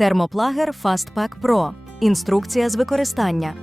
Термоплагер FastPack Pro. Інструкція з використання.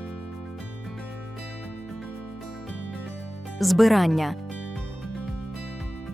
Збирання.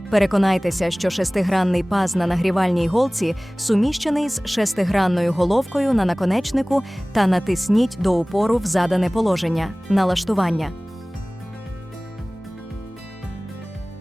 Переконайтеся, що шестигранний паз на нагрівальній голці суміщений з шестигранною головкою на наконечнику та натисніть до упору в задане положення налаштування.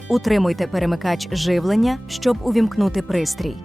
Утримуйте перемикач живлення, щоб увімкнути пристрій.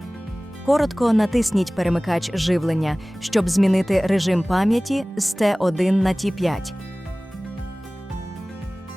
Коротко натисніть перемикач живлення, щоб змінити режим пам'яті з Т1 на Т5.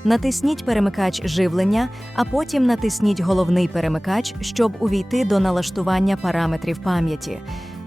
Натисніть перемикач живлення, а потім натисніть головний перемикач, щоб увійти до налаштування параметрів пам'яті.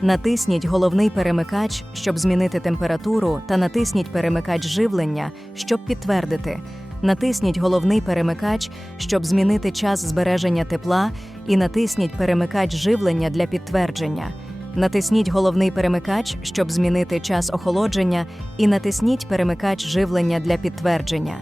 Натисніть головний перемикач, щоб змінити температуру, та натисніть перемикач живлення, щоб підтвердити. Натисніть головний перемикач, щоб змінити час збереження тепла, і натисніть перемикач живлення для підтвердження. Натисніть головний перемикач, щоб змінити час охолодження, і натисніть перемикач живлення для підтвердження.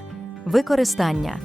Використання.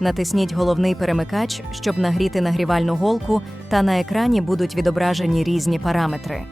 Натисніть головний перемикач, щоб нагріти нагрівальну голку, та на екрані будуть відображені різні параметри.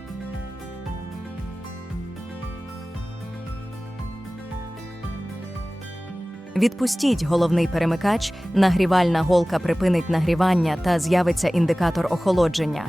Відпустіть головний перемикач, нагрівальна голка припинить нагрівання та з'явиться індикатор охолодження.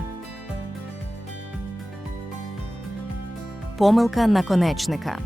Помилка наконечника.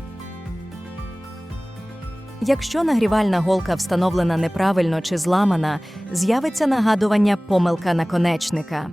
Якщо нагрівальна голка встановлена неправильно чи зламана, з'явиться нагадування помилка наконечника.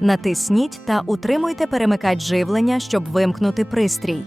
Натисніть та утримуйте перемикач живлення, щоб вимкнути пристрій.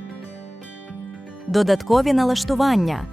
Додаткові налаштування.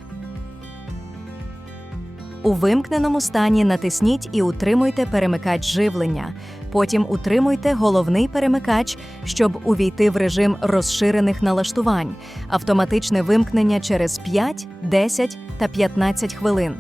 У вимкненому стані натисніть і утримуйте перемикач живлення. Потім утримуйте головний перемикач, щоб увійти в режим розширених налаштувань, автоматичне вимкнення через 5, 10 та 15 хвилин.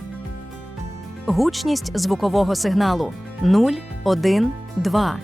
Гучність звукового сигналу 0, 1, 2.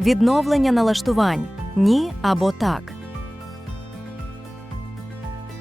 Відновлення налаштувань ні або так.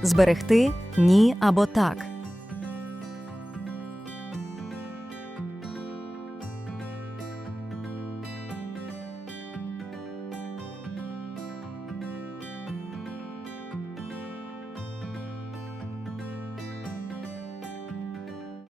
Зберегти ні або так.